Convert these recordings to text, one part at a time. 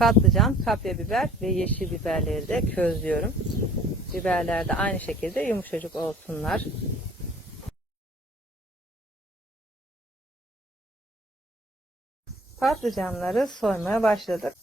Patlıcan, kapya biber ve yeşil biberleri de közlüyorum. Biberler de aynı şekilde yumuşacık olsunlar. Patlıcanları soymaya başladık.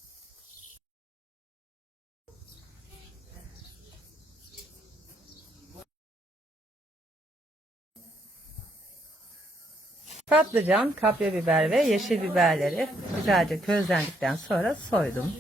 Patlıcan, kapya biber ve yeşil biberleri güzelce közlendikten sonra soydum.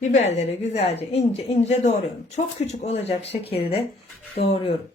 Biberleri güzelce ince ince doğruyorum. Çok küçük olacak şekilde doğruyorum.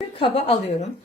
Bir kaba alıyorum.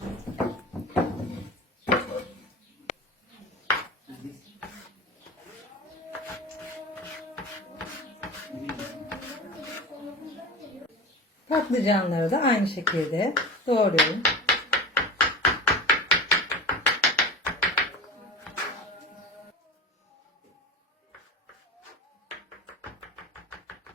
Patlıcanları da aynı şekilde doğruyorum.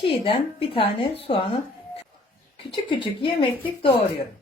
Çiğden bir tane soğanı küçük küçük yemeklik doğruyorum.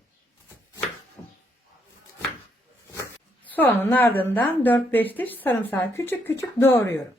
Soğanın ardından 4-5 diş sarımsağı küçük küçük doğruyorum.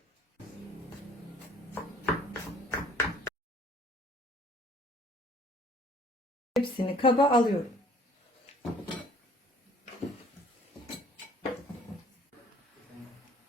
Hepsini kaba alıyorum.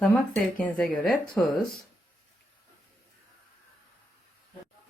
Damak zevkinize göre tuz,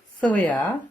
sıvı yağ,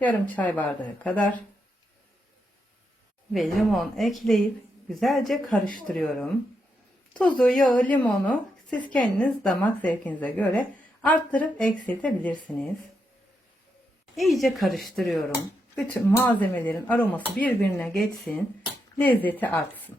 yarım çay bardağı kadar ve limon ekleyip güzelce karıştırıyorum. Tuzu, yağı, limonu siz kendiniz damak zevkinize göre arttırıp eksiltebilirsiniz. İyice karıştırıyorum. Bütün malzemelerin aroması birbirine geçsin. Lezzeti artsın.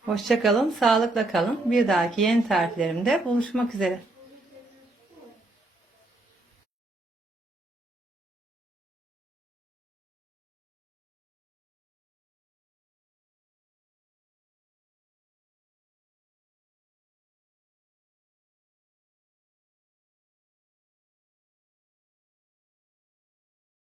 Hoşçakalın, sağlıkla kalın. Bir dahaki yeni tariflerimde buluşmak üzere.